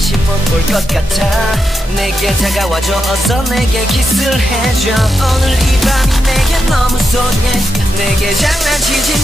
다시 못 볼 것 같아. 내게 다가와줘. 어서 내게 키스를 해줘. 오늘 이 밤이 내게 너무 소중해 내게 장난치지